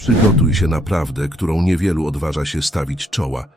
Przygotuj się na prawdę, którą niewielu odważa się stawić czoła.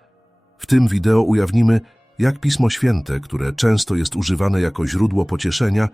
W tym wideo ujawnimy, jak Pismo Święte, które często jest używane jako źródło pocieszenia,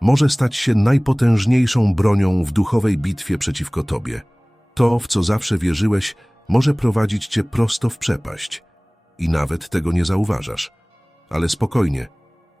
może stać się najpotężniejszą bronią w duchowej bitwie przeciwko Tobie. To, w co zawsze wierzyłeś, może prowadzić Cię prosto w przepaść. I nawet tego nie zauważasz. Ale spokojnie,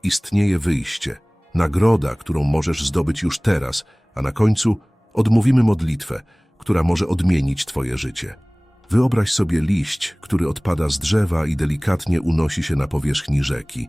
istnieje wyjście, nagroda, którą możesz zdobyć już teraz, a na końcu odmówimy modlitwę, która może odmienić Twoje życie. Wyobraź sobie liść, który odpada z drzewa i delikatnie unosi się na powierzchni rzeki.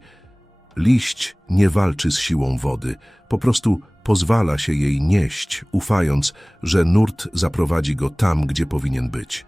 Liść nie walczy z siłą wody, po prostu pozwala się jej nieść, ufając, że nurt zaprowadzi go tam, gdzie powinien być.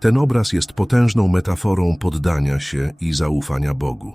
Ten obraz jest potężną metaforą poddania się i zaufania Bogu.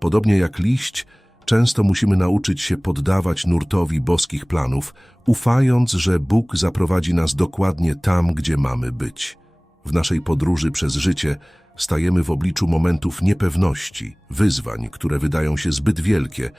Podobnie jak liść, często musimy nauczyć się poddawać nurtowi boskich planów, ufając, że Bóg zaprowadzi nas dokładnie tam, gdzie mamy być. W naszej podróży przez życie stajemy w obliczu momentów niepewności, wyzwań, które wydają się zbyt wielkie,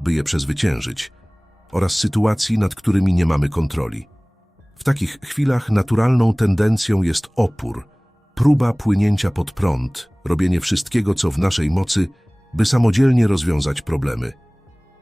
by je przezwyciężyć, oraz sytuacji, nad którymi nie mamy kontroli. W takich chwilach naturalną tendencją jest opór, próba płynięcia pod prąd, robienie wszystkiego, co w naszej mocy, by samodzielnie rozwiązać problemy.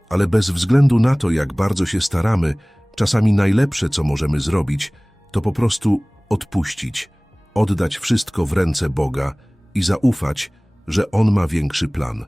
Ale bez względu na to, jak bardzo się staramy, czasami najlepsze, co możemy zrobić, to po prostu odpuścić, oddać wszystko w ręce Boga i zaufać, że On ma większy plan.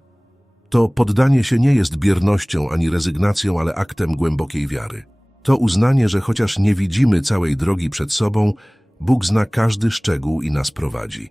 To poddanie się nie jest biernością ani rezygnacją, ale aktem głębokiej wiary. To uznanie, że chociaż nie widzimy całej drogi przed sobą, Bóg zna każdy szczegół i nas prowadzi.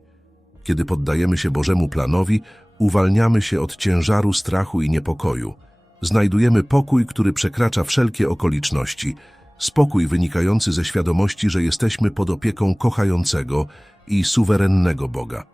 Kiedy poddajemy się Bożemu planowi, uwalniamy się od ciężaru strachu i niepokoju. Znajdujemy pokój, który przekracza wszelkie okoliczności, spokój wynikający ze świadomości, że jesteśmy pod opieką kochającego i suwerennego Boga.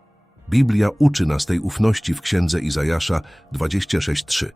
Biblia uczy nas tej ufności w Księdze Izajasza 26:3.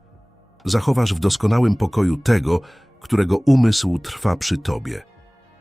Zachowasz w doskonałym pokoju tego, którego umysł trwa przy Tobie.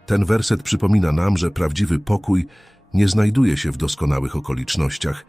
Ten werset przypomina nam, że prawdziwy pokój nie znajduje się w doskonałych okolicznościach,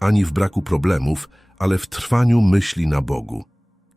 ani w braku problemów, ale w trwaniu myśli na Bogu.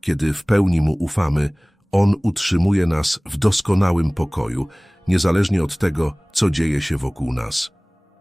Kiedy w pełni Mu ufamy, On utrzymuje nas w doskonałym pokoju, niezależnie od tego, co dzieje się wokół nas.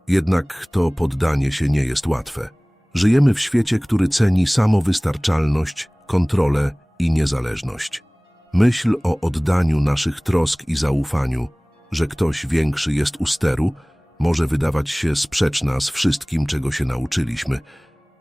Jednak to poddanie się nie jest łatwe. Żyjemy w świecie, który ceni samowystarczalność, kontrolę i niezależność. Myśl o oddaniu naszych trosk i zaufaniu, że ktoś większy jest u steru, może wydawać się sprzeczna z wszystkim, czego się nauczyliśmy,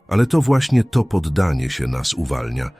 ale to właśnie to poddanie się nas uwalnia.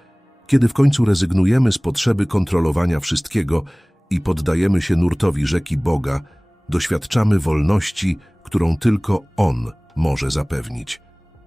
Kiedy w końcu rezygnujemy z potrzeby kontrolowania wszystkiego i poddajemy się nurtowi rzeki Boga, doświadczamy wolności, którą tylko On może zapewnić.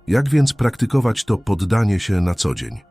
Jak więc praktykować to poddanie się na co dzień?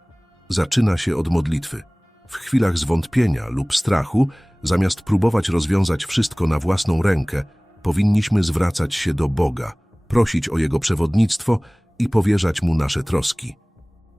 Zaczyna się od modlitwy. W chwilach zwątpienia lub strachu, zamiast próbować rozwiązać wszystko na własną rękę, powinniśmy zwracać się do Boga, prosić o Jego przewodnictwo i powierzać Mu nasze troski.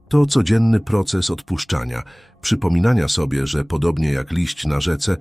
To codzienny proces odpuszczania, przypominania sobie, że podobnie jak liść na rzece,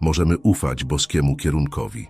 możemy ufać boskiemu kierunkowi.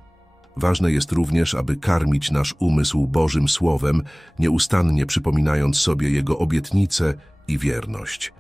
Ważne jest również, aby karmić nasz umysł Bożym Słowem, nieustannie przypominając sobie Jego obietnice i wierność.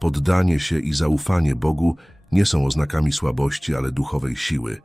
Poddanie się i zaufanie Bogu nie są oznakami słabości, ale duchowej siły.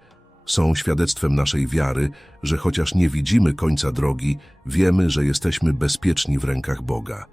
Są świadectwem naszej wiary, że chociaż nie widzimy końca drogi, wiemy, że jesteśmy bezpieczni w rękach Boga.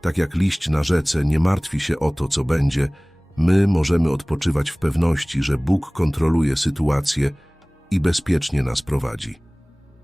Tak jak liść na rzece nie martwi się o to, co będzie, my możemy odpoczywać w pewności, że Bóg kontroluje sytuację i bezpiecznie nas prowadzi.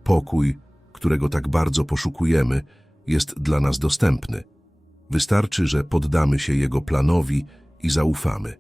Pokój, którego tak bardzo poszukujemy, jest dla nas dostępny. Wystarczy, że poddamy się Jego planowi i zaufamy.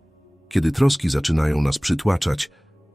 Kiedy troski zaczynają nas przytłaczać,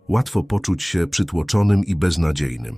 łatwo poczuć się przytłoczonym i beznadziejnym.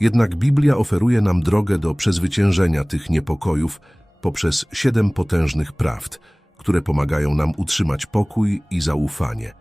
Jednak Biblia oferuje nam drogę do przezwyciężenia tych niepokojów poprzez siedem potężnych prawd, które pomagają nam utrzymać pokój i zaufanie,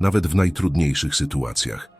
nawet w najtrudniejszych sytuacjach.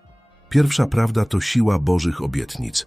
Pierwsza prawda to siła Bożych obietnic.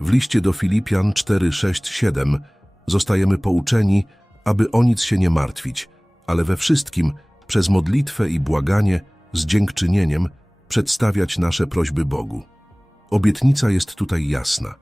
W liście do Filipian 4, 6, 7 zostajemy pouczeni, aby o nic się nie martwić, ale we wszystkim przez modlitwę i błaganie z dziękczynieniem przedstawiać nasze prośby Bogu. Obietnica jest tutaj jasna.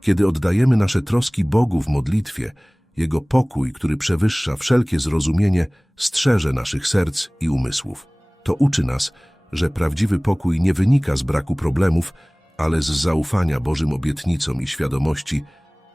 Kiedy oddajemy nasze troski Bogu w modlitwie, Jego pokój, który przewyższa wszelkie zrozumienie, strzeże naszych serc i umysłów. To uczy nas, że prawdziwy pokój nie wynika z braku problemów, ale z zaufania Bożym obietnicom i świadomości,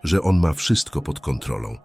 że On ma wszystko pod kontrolą.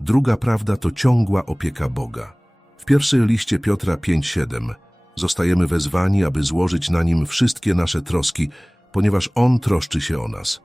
Druga prawda to ciągła opieka Boga. W pierwszej liście Piotra 5:7 zostajemy wezwani, aby złożyć na nim wszystkie nasze troski, ponieważ On troszczy się o nas.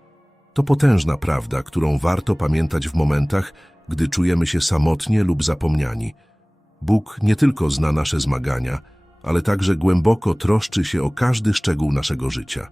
To potężna prawda, którą warto pamiętać w momentach, gdy czujemy się samotnie lub zapomniani. Bóg nie tylko zna nasze zmagania, ale także głęboko troszczy się o każdy szczegół naszego życia.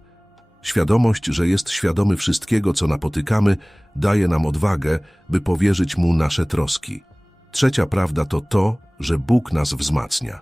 Świadomość, że jest świadomy wszystkiego, co napotykamy, daje nam odwagę, by powierzyć Mu nasze troski. Trzecia prawda to to, że Bóg nas wzmacnia.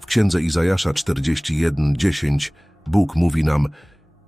W księdze Izajasza 41:10 Bóg mówi nam: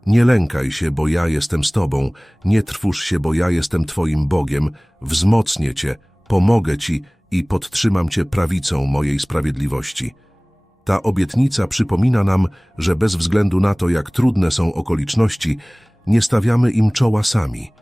Nie lękaj się, bo ja jestem z tobą, nie trwóż się, bo ja jestem twoim Bogiem, wzmocnię cię, pomogę ci i podtrzymam cię prawicą mojej sprawiedliwości. Ta obietnica przypomina nam, że bez względu na to, jak trudne są okoliczności, nie stawiamy im czoła sami.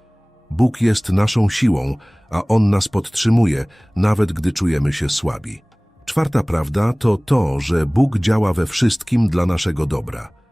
Bóg jest naszą siłą, a On nas podtrzymuje, nawet gdy czujemy się słabi. Czwarta prawda to to, że Bóg działa we wszystkim dla naszego dobra.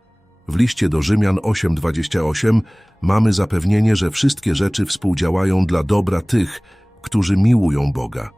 W liście do Rzymian 8:28 mamy zapewnienie, że wszystkie rzeczy współdziałają dla dobra tych, którzy miłują Boga.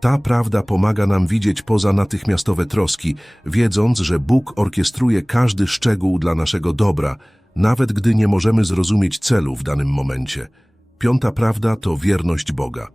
Ta prawda pomaga nam widzieć poza natychmiastowe troski, wiedząc, że Bóg orkiestruje każdy szczegół dla naszego dobra, nawet gdy nie możemy zrozumieć celu w danym momencie. Piąta prawda to wierność Boga.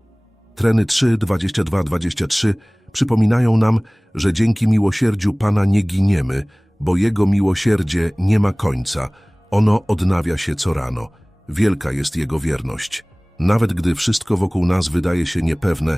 Treny 3, 22, 23 przypominają nam, że dzięki miłosierdziu Pana nie giniemy, bo Jego miłosierdzie nie ma końca. Ono odnawia się co rano. Wielka jest Jego wierność. Nawet gdy wszystko wokół nas wydaje się niepewne,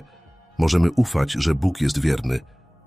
możemy ufać, że Bóg jest wierny,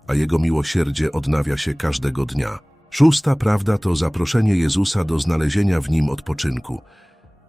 a Jego miłosierdzie odnawia się każdego dnia. Szósta prawda to zaproszenie Jezusa do znalezienia w Nim odpoczynku.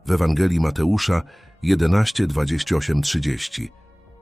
W Ewangelii Mateusza 11, 28, 30.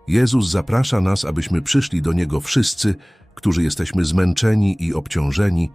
Jezus zaprasza nas, abyśmy przyszli do Niego wszyscy, którzy jesteśmy zmęczeni i obciążeni,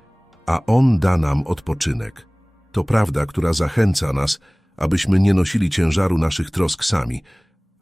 a On da nam odpoczynek. To prawda, która zachęca nas, abyśmy nie nosili ciężaru naszych trosk sami,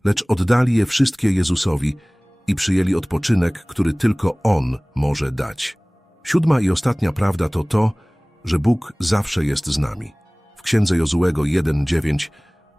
lecz oddali je wszystkie Jezusowi i przyjęli odpoczynek, który tylko On może dać. Siódma i ostatnia prawda to to, że Bóg zawsze jest z nami. W Księdze Jozułego 1:9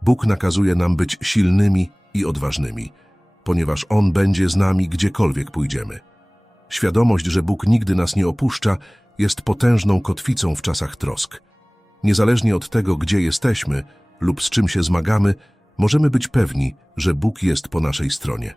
Bóg nakazuje nam być silnymi i odważnymi, ponieważ On będzie z nami gdziekolwiek pójdziemy. Świadomość, że Bóg nigdy nas nie opuszcza, jest potężną kotwicą w czasach trosk. Niezależnie od tego, gdzie jesteśmy lub z czym się zmagamy, możemy być pewni, że Bóg jest po naszej stronie.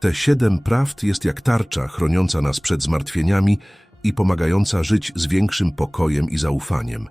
Te siedem prawd jest jak tarcza chroniąca nas przed zmartwieniami i pomagająca żyć z większym pokojem i zaufaniem.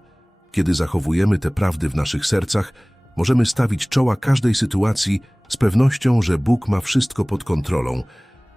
Kiedy zachowujemy te prawdy w naszych sercach, możemy stawić czoła każdej sytuacji z pewnością, że Bóg ma wszystko pod kontrolą,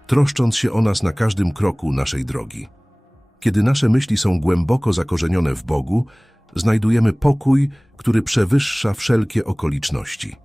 troszcząc się o nas na każdym kroku naszej drogi. Kiedy nasze myśli są głęboko zakorzenione w Bogu, znajdujemy pokój, który przewyższa wszelkie okoliczności.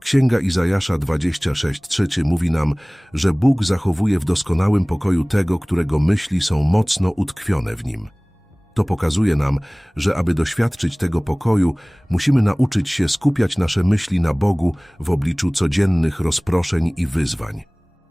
Księga Izajasza 26:3 mówi nam, że Bóg zachowuje w doskonałym pokoju tego, którego myśli są mocno utkwione w nim. To pokazuje nam, że aby doświadczyć tego pokoju, musimy nauczyć się skupiać nasze myśli na Bogu w obliczu codziennych rozproszeń i wyzwań.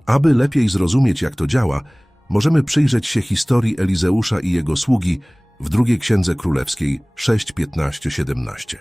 Aby lepiej zrozumieć, jak to działa, możemy przyjrzeć się historii Elizeusza i jego sługi w drugiej Księdze Królewskiej 6:15-17.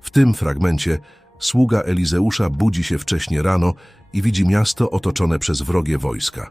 W tym fragmencie sługa Elizeusza budzi się wcześnie rano i widzi miasto otoczone przez wrogie wojska.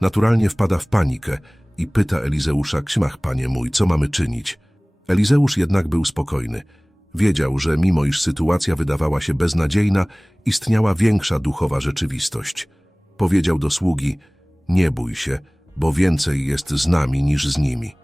Naturalnie wpada w panikę i pyta Elizeusza, Ksimach, panie mój, co mamy czynić? Elizeusz jednak był spokojny. Wiedział, że mimo iż sytuacja wydawała się beznadziejna, istniała większa duchowa rzeczywistość. Powiedział do sługi, nie bój się, bo więcej jest z nami niż z nimi.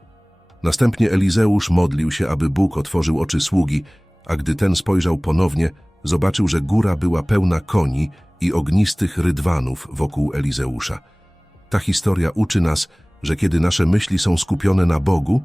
Następnie Elizeusz modlił się, aby Bóg otworzył oczy sługi, a gdy ten spojrzał ponownie, zobaczył, że góra była pełna koni i ognistych rydwanów wokół Elizeusza. Ta historia uczy nas, że kiedy nasze myśli są skupione na Bogu,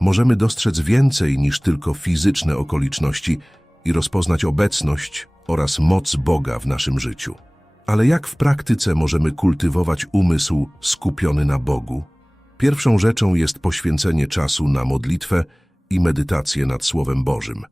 możemy dostrzec więcej niż tylko fizyczne okoliczności i rozpoznać obecność oraz moc Boga w naszym życiu. Ale jak w praktyce możemy kultywować umysł skupiony na Bogu? Pierwszą rzeczą jest poświęcenie czasu na modlitwę i medytację nad Słowem Bożym.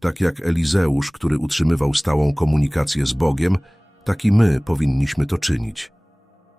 Tak jak Elizeusz, który utrzymywał stałą komunikację z Bogiem, tak i my powinniśmy to czynić.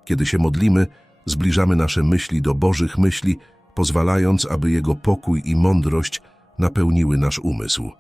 Kiedy się modlimy, zbliżamy nasze myśli do Bożych myśli, pozwalając, aby Jego pokój i mądrość napełniły nasz umysł.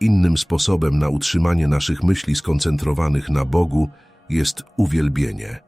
Innym sposobem na utrzymanie naszych myśli skoncentrowanych na Bogu jest uwielbienie.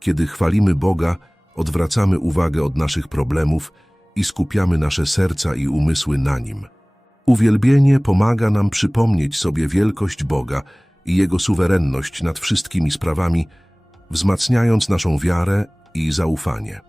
Kiedy chwalimy Boga, odwracamy uwagę od naszych problemów i skupiamy nasze serca i umysły na Nim. Uwielbienie pomaga nam przypomnieć sobie wielkość Boga i Jego suwerenność nad wszystkimi sprawami, wzmacniając naszą wiarę i zaufanie.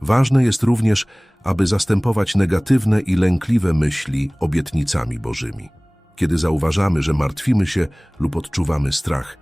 Ważne jest również, aby zastępować negatywne i lękliwe myśli obietnicami Bożymi. Kiedy zauważamy, że martwimy się lub odczuwamy strach,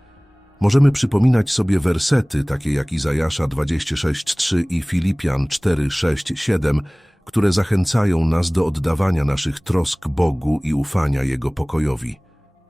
możemy przypominać sobie wersety takie jak Izajasza 26:3 i Filipian 4:6-7, które zachęcają nas do oddawania naszych trosk Bogu i ufania Jego pokojowi.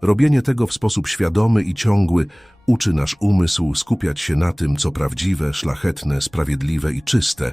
Robienie tego w sposób świadomy i ciągły uczy nasz umysł skupiać się na tym, co prawdziwe, szlachetne, sprawiedliwe i czyste,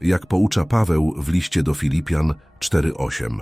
jak poucza Paweł w liście do Filipian 4:8.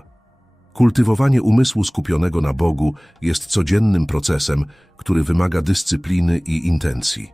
Kultywowanie umysłu skupionego na Bogu jest codziennym procesem, który wymaga dyscypliny i intencji.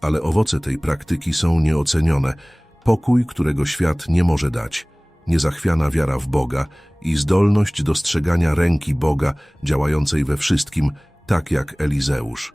Ale owoce tej praktyki są nieocenione. Pokój, którego świat nie może dać, niezachwiana wiara w Boga i zdolność dostrzegania ręki Boga działającej we wszystkim, tak jak Elizeusz.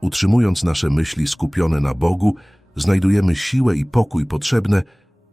Utrzymując nasze myśli skupione na Bogu, znajdujemy siłę i pokój potrzebne,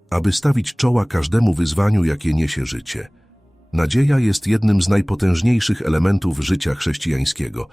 aby stawić czoła każdemu wyzwaniu, jakie niesie życie. Nadzieja jest jednym z najpotężniejszych elementów życia chrześcijańskiego.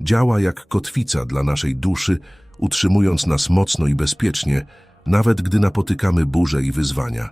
Działa jak kotwica dla naszej duszy, utrzymując nas mocno i bezpiecznie, nawet gdy napotykamy burze i wyzwania.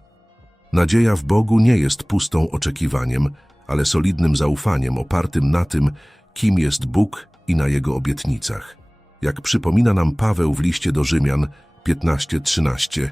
Nadzieja w Bogu nie jest pustą oczekiwaniem, ale solidnym zaufaniem opartym na tym, kim jest Bóg i na Jego obietnicach. Jak przypomina nam Paweł w liście do Rzymian 15:13,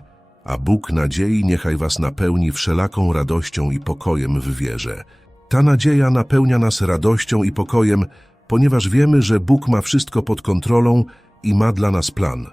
a Bóg nadziei niechaj was napełni wszelaką radością i pokojem w wierze. Ta nadzieja napełnia nas radością i pokojem, ponieważ wiemy, że Bóg ma wszystko pod kontrolą i ma dla nas plan.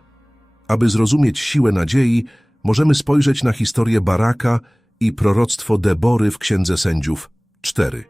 Aby zrozumieć siłę nadziei, możemy spojrzeć na historię Baraka i proroctwo Debory w Księdze Sędziów 4.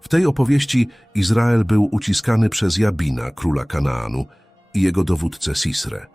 W tej opowieści Izrael był uciskany przez Jabina, króla Kanaanu, i jego dowódcę Sisrę.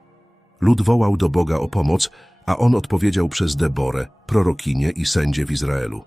Lud wołał do Boga o pomoc, a on odpowiedział przez Deborę, prorokinię i sędzię w Izraelu.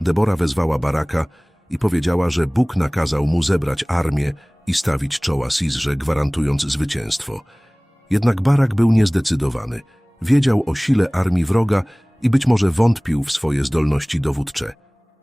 Debora wezwała Baraka i powiedziała, że Bóg nakazał mu zebrać armię i stawić czoła Sisrze, gwarantując zwycięstwo. Jednak Barak był niezdecydowany. Wiedział o sile armii wroga i być może wątpił w swoje zdolności dowódcze.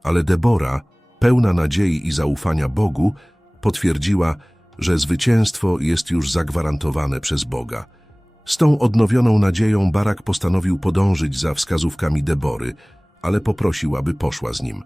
Ale Debora, pełna nadziei i zaufania Bogu, potwierdziła, że zwycięstwo jest już zagwarantowane przez Boga. Z tą odnowioną nadzieją Barak postanowił podążyć za wskazówkami Debory, ale poprosił, aby poszła z nim.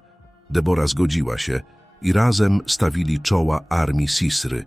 Debora zgodziła się i razem stawili czoła armii Sisry.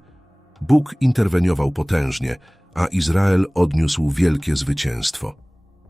Bóg interweniował potężnie, a Izrael odniósł wielkie zwycięstwo.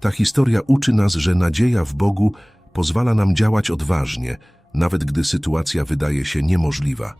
Ta historia uczy nas, że nadzieja w Bogu pozwala nam działać odważnie, nawet gdy sytuacja wydaje się niemożliwa.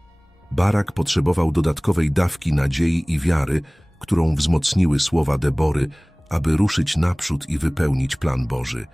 Barak potrzebował dodatkowej dawki nadziei i wiary, którą wzmocniły słowa Debory, aby ruszyć naprzód i wypełnić plan Boży.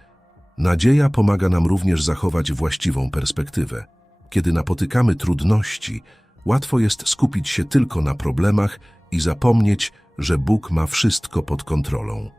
Nadzieja pomaga nam również zachować właściwą perspektywę. Kiedy napotykamy trudności, łatwo jest skupić się tylko na problemach i zapomnieć, że Bóg ma wszystko pod kontrolą.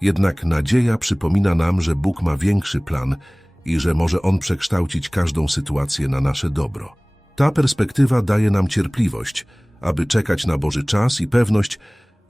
Jednak nadzieja przypomina nam, że Bóg ma większy plan i że może On przekształcić każdą sytuację na nasze dobro. Ta perspektywa daje nam cierpliwość, aby czekać na Boży czas i pewność,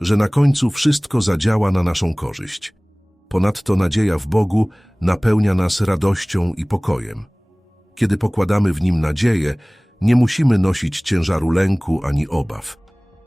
że na końcu wszystko zadziała na naszą korzyść. Ponadto nadzieja w Bogu napełnia nas radością i pokojem. Kiedy pokładamy w Nim nadzieję, nie musimy nosić ciężaru lęku ani obaw.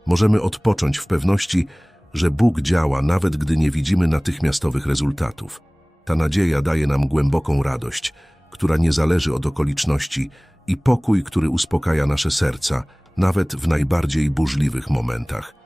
Możemy odpocząć w pewności, że Bóg działa nawet gdy nie widzimy natychmiastowych rezultatów. Ta nadzieja daje nam głęboką radość, która nie zależy od okoliczności i pokój, który uspokaja nasze serca, nawet w najbardziej burzliwych momentach.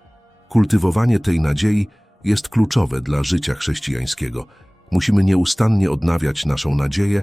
Kultywowanie tej nadziei jest kluczowe dla życia chrześcijańskiego. Musimy nieustannie odnawiać naszą nadzieję,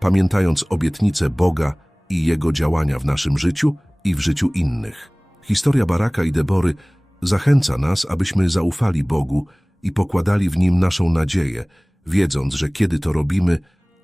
pamiętając obietnice Boga i Jego działania w naszym życiu i w życiu innych. Historia Baraka i Debory zachęca nas, abyśmy zaufali Bogu i pokładali w Nim naszą nadzieję, wiedząc, że kiedy to robimy,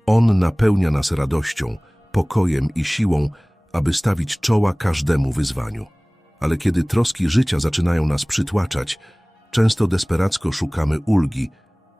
On napełnia nas radością, pokojem i siłą, aby stawić czoła każdemu wyzwaniu. Ale kiedy troski życia zaczynają nas przytłaczać, często desperacko szukamy ulgi,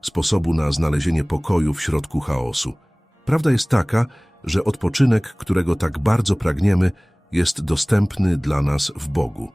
sposobu na znalezienie pokoju w środku chaosu. Prawda jest taka, że odpoczynek, którego tak bardzo pragniemy, jest dostępny dla nas w Bogu.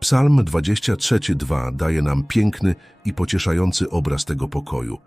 Psalm 23:2 daje nam piękny i pocieszający obraz tego pokoju.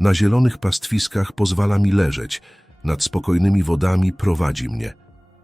Na zielonych pastwiskach pozwala mi leżeć, nad spokojnymi wodami prowadzi mnie.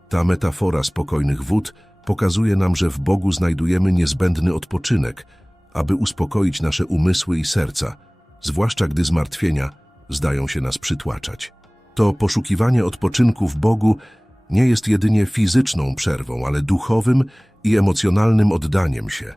Ta metafora spokojnych wód pokazuje nam, że w Bogu znajdujemy niezbędny odpoczynek, aby uspokoić nasze umysły i serca, zwłaszcza gdy zmartwienia zdają się nas przytłaczać. To poszukiwanie odpoczynku w Bogu nie jest jedynie fizyczną przerwą, ale duchowym i emocjonalnym oddaniem się.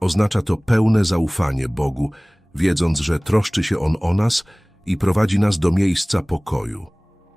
Oznacza to pełne zaufanie Bogu, wiedząc, że troszczy się On o nas i prowadzi nas do miejsca pokoju.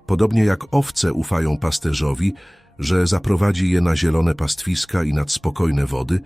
Podobnie jak owce ufają pasterzowi, że zaprowadzi je na zielone pastwiska i nad spokojne wody,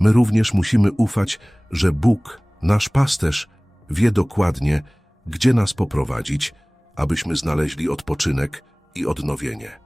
my również musimy ufać, że Bóg, nasz pasterz, wie dokładnie, gdzie nas poprowadzić, abyśmy znaleźli odpoczynek i odnowienie.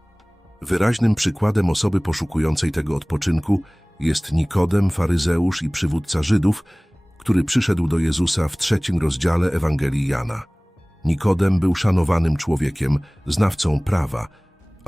Wyraźnym przykładem osoby poszukującej tego odpoczynku jest Nikodem, faryzeusz i przywódca Żydów, który przyszedł do Jezusa w trzecim rozdziale Ewangelii Jana. Nikodem był szanowanym człowiekiem, znawcą prawa,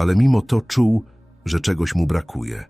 ale mimo to czuł, że czegoś mu brakuje.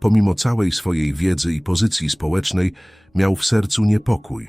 Pomimo całej swojej wiedzy i pozycji społecznej, miał w sercu niepokój.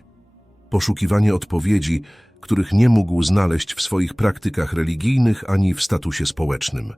Poszukiwanie odpowiedzi, których nie mógł znaleźć w swoich praktykach religijnych ani w statusie społecznym.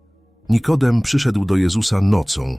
Nikodem przyszedł do Jezusa nocą,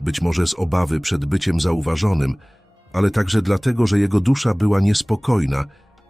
być może z obawy przed byciem zauważonym, ale także dlatego, że jego dusza była niespokojna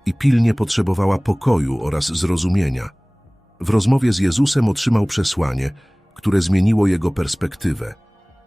i pilnie potrzebowała pokoju oraz zrozumienia. W rozmowie z Jezusem otrzymał przesłanie, które zmieniło jego perspektywę.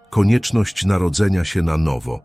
Konieczność narodzenia się na nowo,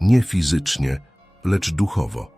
nie fizycznie, lecz duchowo.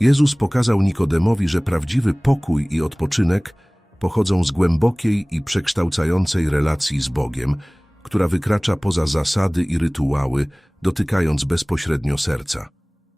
Jezus pokazał Nikodemowi, że prawdziwy pokój i odpoczynek pochodzą z głębokiej i przekształcającej relacji z Bogiem, która wykracza poza zasady i rytuały, dotykając bezpośrednio serca.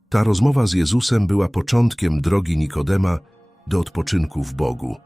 Ta rozmowa z Jezusem była początkiem drogi Nikodema do odpoczynku w Bogu.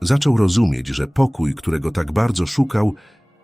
Zaczął rozumieć, że pokój, którego tak bardzo szukał,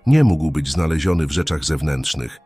nie mógł być znaleziony w rzeczach zewnętrznych,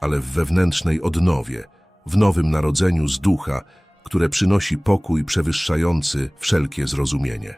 ale w wewnętrznej odnowie, w nowym narodzeniu z ducha, które przynosi pokój przewyższający wszelkie zrozumienie.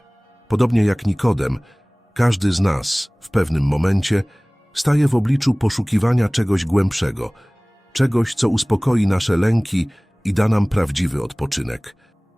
Podobnie jak Nikodem, każdy z nas w pewnym momencie staje w obliczu poszukiwania czegoś głębszego, czegoś, co uspokoi nasze lęki i da nam prawdziwy odpoczynek.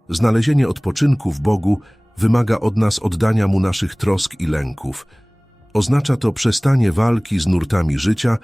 Znalezienie odpoczynku w Bogu wymaga od nas oddania Mu naszych trosk i lęków. Oznacza to przestanie walki z nurtami życia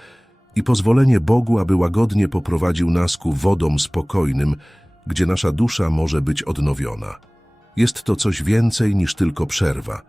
i pozwolenie Bogu, aby łagodnie poprowadził nas ku wodom spokojnym, gdzie nasza dusza może być odnowiona. Jest to coś więcej niż tylko przerwa.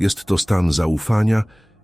Jest to stan zaufania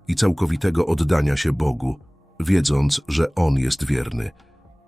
i całkowitego oddania się Bogu, wiedząc, że On jest wierny,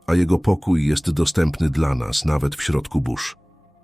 a Jego pokój jest dostępny dla nas nawet w środku burz.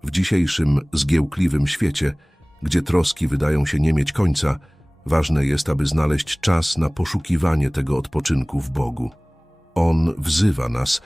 W dzisiejszym zgiełkliwym świecie, gdzie troski wydają się nie mieć końca, ważne jest, aby znaleźć czas na poszukiwanie tego odpoczynku w Bogu. On wzywa nas,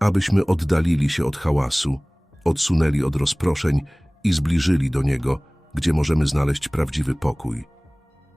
abyśmy oddalili się od hałasu, odsunęli od rozproszeń i zbliżyli do Niego, gdzie możemy znaleźć prawdziwy pokój.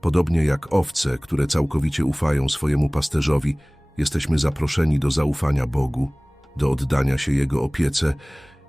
Podobnie jak owce, które całkowicie ufają swojemu pasterzowi, jesteśmy zaproszeni do zaufania Bogu, do oddania się Jego opiece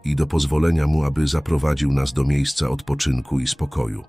i do pozwolenia Mu, aby zaprowadził nas do miejsca odpoczynku i spokoju.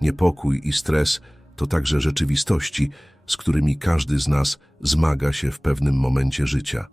Niepokój i stres to także rzeczywistości, z którymi każdy z nas zmaga się w pewnym momencie życia.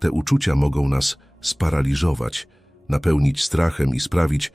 Te uczucia mogą nas sparaliżować, napełnić strachem i sprawić,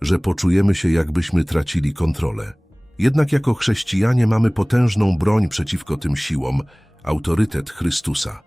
że poczujemy się, jakbyśmy tracili kontrolę. Jednak jako chrześcijanie mamy potężną broń przeciwko tym siłom, autorytet Chrystusa.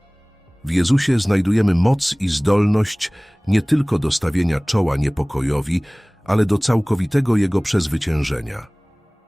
W Jezusie znajdujemy moc i zdolność nie tylko do stawienia czoła niepokojowi, ale do całkowitego jego przezwyciężenia.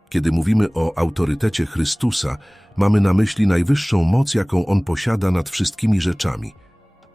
Kiedy mówimy o autorytecie Chrystusa, mamy na myśli najwyższą moc, jaką On posiada nad wszystkimi rzeczami,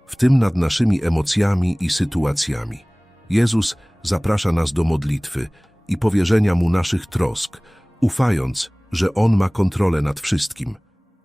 w tym nad naszymi emocjami i sytuacjami. Jezus zaprasza nas do modlitwy i powierzenia Mu naszych trosk, ufając, że On ma kontrolę nad wszystkim.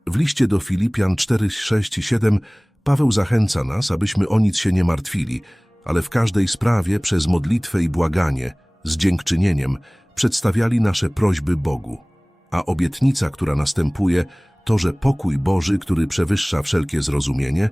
W liście do Filipian 4, 6 i 7 Paweł zachęca nas, abyśmy o nic się nie martwili, ale w każdej sprawie przez modlitwę i błaganie, z dziękczynieniem, przedstawiali nasze prośby Bogu. A obietnica, która następuje, to, że pokój Boży, który przewyższa wszelkie zrozumienie,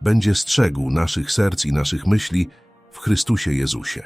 będzie strzegł naszych serc i naszych myśli w Chrystusie Jezusie.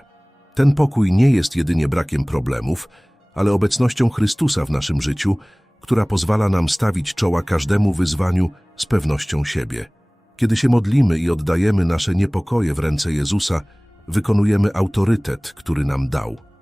Ten pokój nie jest jedynie brakiem problemów, ale obecnością Chrystusa w naszym życiu, która pozwala nam stawić czoła każdemu wyzwaniu z pewnością siebie. Kiedy się modlimy i oddajemy nasze niepokoje w ręce Jezusa, wykonujemy autorytet, który nam dał.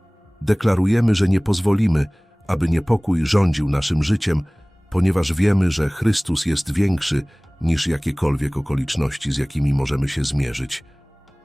Deklarujemy, że nie pozwolimy, aby niepokój rządził naszym życiem, ponieważ wiemy, że Chrystus jest większy niż jakiekolwiek okoliczności, z jakimi możemy się zmierzyć.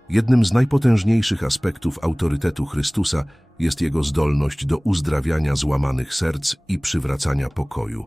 Jednym z najpotężniejszych aspektów autorytetu Chrystusa jest Jego zdolność do uzdrawiania złamanych serc i przywracania pokoju.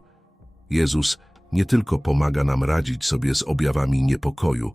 Jezus nie tylko pomaga nam radzić sobie z objawami niepokoju,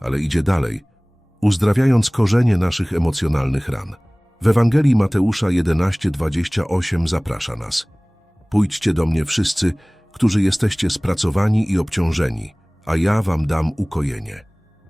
ale idzie dalej, uzdrawiając korzenie naszych emocjonalnych ran. W Ewangelii Mateusza 11:28 zaprasza nas. Pójdźcie do mnie wszyscy, którzy jesteście spracowani i obciążeni, a ja wam dam ukojenie.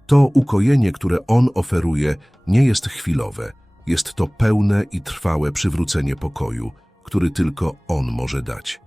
To ukojenie, które On oferuje, nie jest chwilowe, jest to pełne i trwałe przywrócenie pokoju, który tylko On może dać.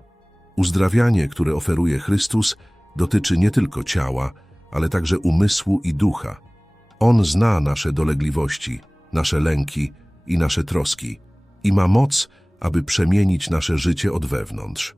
Uzdrawianie, które oferuje Chrystus, dotyczy nie tylko ciała, ale także umysłu i ducha. On zna nasze dolegliwości, nasze lęki i nasze troski i ma moc, aby przemienić nasze życie od wewnątrz.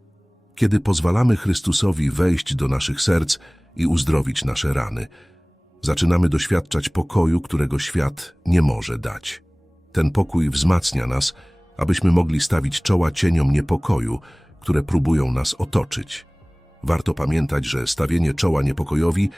Kiedy pozwalamy Chrystusowi wejść do naszych serc i uzdrowić nasze rany, zaczynamy doświadczać pokoju, którego świat nie może dać. Ten pokój wzmacnia nas, abyśmy mogli stawić czoła cieniom niepokoju, które próbują nas otoczyć. Warto pamiętać, że stawienie czoła niepokojowi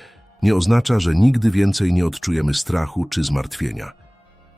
nie oznacza, że nigdy więcej nie odczujemy strachu czy zmartwienia.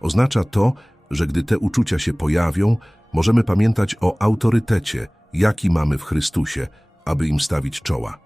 Oznacza to, że gdy te uczucia się pojawią, możemy pamiętać o autorytecie, jaki mamy w Chrystusie, aby im stawić czoła.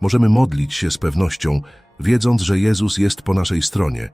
Możemy modlić się z pewnością, wiedząc, że Jezus jest po naszej stronie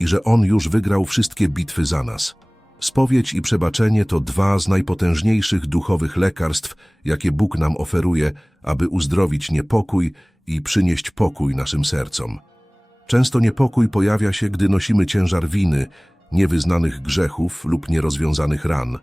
i że On już wygrał wszystkie bitwy za nas. Spowiedź i przebaczenie to dwa z najpotężniejszych duchowych lekarstw, jakie Bóg nam oferuje, aby uzdrowić niepokój i przynieść pokój naszym sercom. Często niepokój pojawia się, gdy nosimy ciężar winy, niewyznanych grzechów lub nierozwiązanych ran.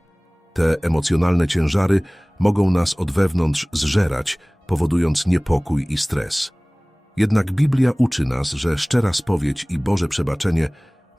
Te emocjonalne ciężary mogą nas od wewnątrz zżerać, powodując niepokój i stres. Jednak Biblia uczy nas, że szczera spowiedź i Boże przebaczenie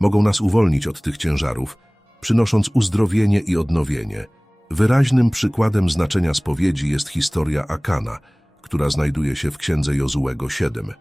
mogą nas uwolnić od tych ciężarów, przynosząc uzdrowienie i odnowienie. Wyraźnym przykładem znaczenia spowiedzi jest historia Akana, która znajduje się w księdze Jozułego 7.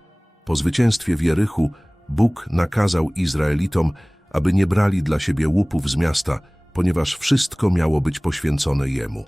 Po zwycięstwie w Jerychu Bóg nakazał Izraelitom, aby nie brali dla siebie łupów z miasta, ponieważ wszystko miało być poświęcone Jemu.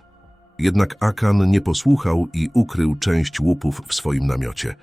Jednak Akan nie posłuchał i ukrył część łupów w swoim namiocie.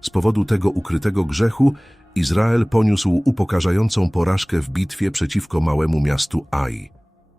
Z powodu tego ukrytego grzechu Izrael poniósł upokarzającą porażkę w bitwie przeciwko małemu miastu Ai.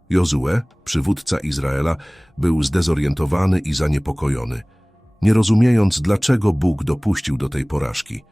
Jozue, przywódca Izraela, był zdezorientowany i zaniepokojony, nie rozumiejąc, dlaczego Bóg dopuścił do tej porażki.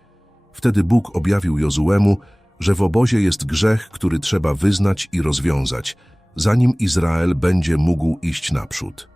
Wtedy Bóg objawił Jozuemu, że w obozie jest grzech, który trzeba wyznać i rozwiązać, zanim Izrael będzie mógł iść naprzód.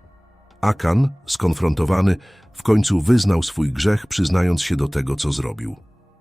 Akan, skonfrontowany, w końcu wyznał swój grzech, przyznając się do tego, co zrobił.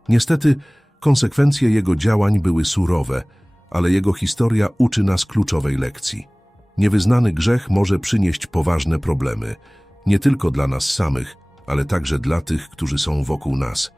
Niestety, konsekwencje jego działań były surowe, ale jego historia uczy nas kluczowej lekcji. Niewyznany grzech może przynieść poważne problemy, nie tylko dla nas samych, ale także dla tych, którzy są wokół nas.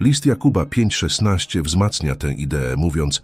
List Jakuba 5,16 wzmacnia tę ideę, mówiąc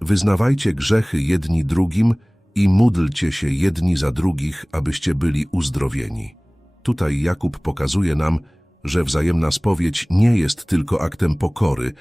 Wyznawajcie grzechy jedni drugim i módlcie się jedni za drugich, abyście byli uzdrowieni. Tutaj Jakub pokazuje nam, że wzajemna spowiedź nie jest tylko aktem pokory,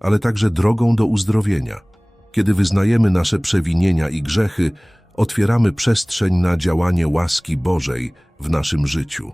ale także drogą do uzdrowienia. Kiedy wyznajemy nasze przewinienia i grzechy, otwieramy przestrzeń na działanie łaski Bożej w naszym życiu.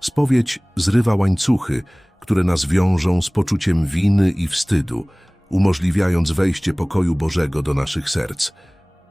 Spowiedź zrywa łańcuchy, które nas wiążą z poczuciem winy i wstydu, umożliwiając wejście pokoju Bożego do naszych serc.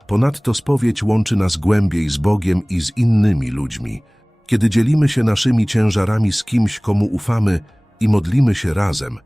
Ponadto spowiedź łączy nas głębiej z Bogiem i z innymi ludźmi. Kiedy dzielimy się naszymi ciężarami z kimś, komu ufamy i modlimy się razem,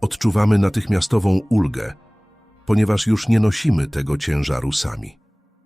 odczuwamy natychmiastową ulgę, ponieważ już nie nosimy tego ciężaru sami.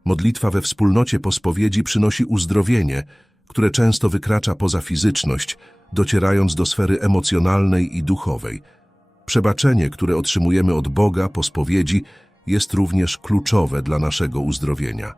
Modlitwa we wspólnocie po spowiedzi przynosi uzdrowienie, które często wykracza poza fizyczność, docierając do sfery emocjonalnej i duchowej. Przebaczenie, które otrzymujemy od Boga po spowiedzi, jest również kluczowe dla naszego uzdrowienia.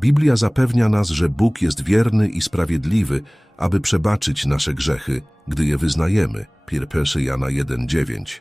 Biblia zapewnia nas, że Bóg jest wierny i sprawiedliwy, aby przebaczyć nasze grzechy, gdy je wyznajemy. 1 Jana 1,9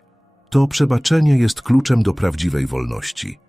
To przebaczenie jest kluczem do prawdziwej wolności.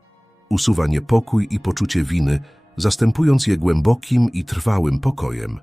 Usuwa niepokój i poczucie winy, zastępując je głębokim i trwałym pokojem.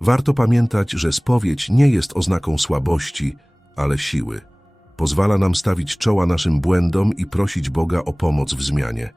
Warto pamiętać, że spowiedź nie jest oznaką słabości, ale siły. Pozwala nam stawić czoła naszym błędom i prosić Boga o pomoc w zmianie.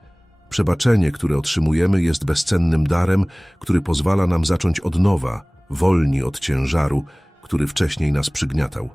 Przebaczenie, które otrzymujemy, jest bezcennym darem, który pozwala nam zacząć od nowa, wolni od ciężaru, który wcześniej nas przygniatał.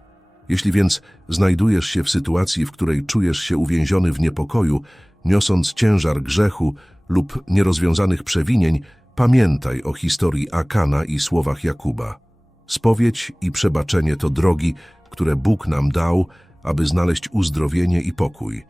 Jeśli więc znajdujesz się w sytuacji, w której czujesz się uwięziony w niepokoju, niosąc ciężar grzechu lub nierozwiązanych przewinień, pamiętaj o historii Akana i słowach Jakuba. Spowiedź i przebaczenie to drogi, które Bóg nam dał, aby znaleźć uzdrowienie i pokój.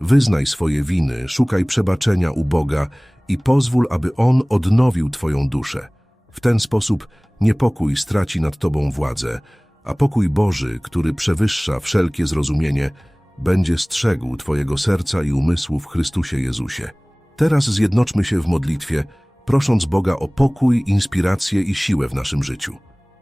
Wyznaj swoje winy, szukaj przebaczenia u Boga i pozwól, aby On odnowił Twoją duszę. W ten sposób niepokój straci nad Tobą władzę, a pokój Boży, który przewyższa wszelkie zrozumienie, będzie strzegł Twojego serca i umysłu w Chrystusie Jezusie. Teraz zjednoczmy się w modlitwie, prosząc Boga o pokój, inspirację i siłę w naszym życiu.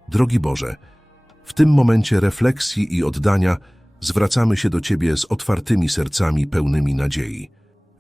Drogi Boże, w tym momencie refleksji i oddania zwracamy się do Ciebie z otwartymi sercami pełnymi nadziei.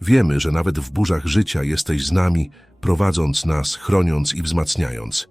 Wiemy, że nawet w burzach życia jesteś z nami, prowadząc nas, chroniąc i wzmacniając.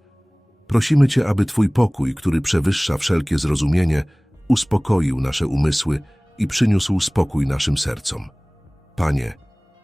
Prosimy Cię, aby Twój pokój, który przewyższa wszelkie zrozumienie, uspokoił nasze umysły i przyniósł spokój naszym sercom. Panie,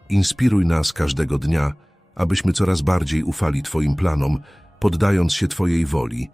inspiruj nas każdego dnia, abyśmy coraz bardziej ufali Twoim planom, poddając się Twojej woli,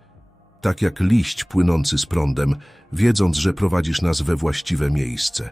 tak jak liść płynący z prądem, wiedząc, że prowadzisz nas we właściwe miejsce.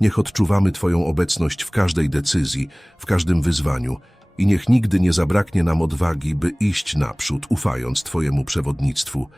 Niech odczuwamy Twoją obecność w każdej decyzji, w każdym wyzwaniu i niech nigdy nie zabraknie nam odwagi, by iść naprzód, ufając Twojemu przewodnictwu.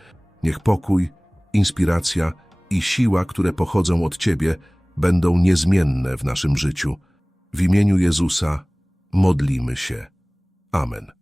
Niech pokój, inspiracja i siła, które pochodzą od Ciebie, będą niezmienne w naszym życiu. W imieniu Jezusa modlimy się. Amen.